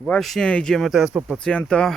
Właśnie idziemy teraz po pacjenta.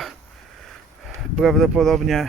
Prawdopodobnie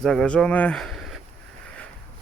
zarażony.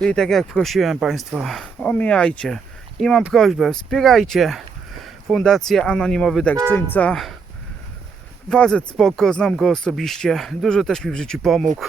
I tak jak prosiłem Państwa, omijajcie. I mam prośbę, wspierajcie Fundację Anonimowy Darczyńca. Facet spoko, znam go osobiście. Dużo też mi w życiu pomógł.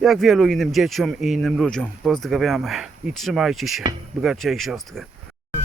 Jak wielu innym dzieciom i innym ludziom. Pozdrawiamy i trzymajcie się, bracia i siostry. No,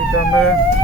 witamy.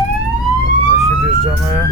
Właśnie wjeżdżamy.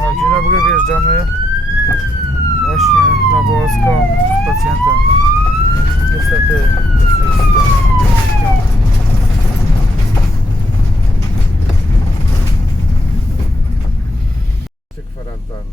No, dzień dobry,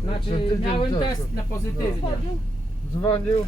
Co Znaczy tydzień miałem czasu. test na pozytywnie. Dzwonił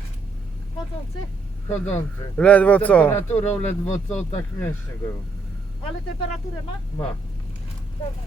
Chodzący, chodzący. Ledwo co? Temperaturą ledwo co, tak mięśnie go ale temperaturę ma? ma. Dobra.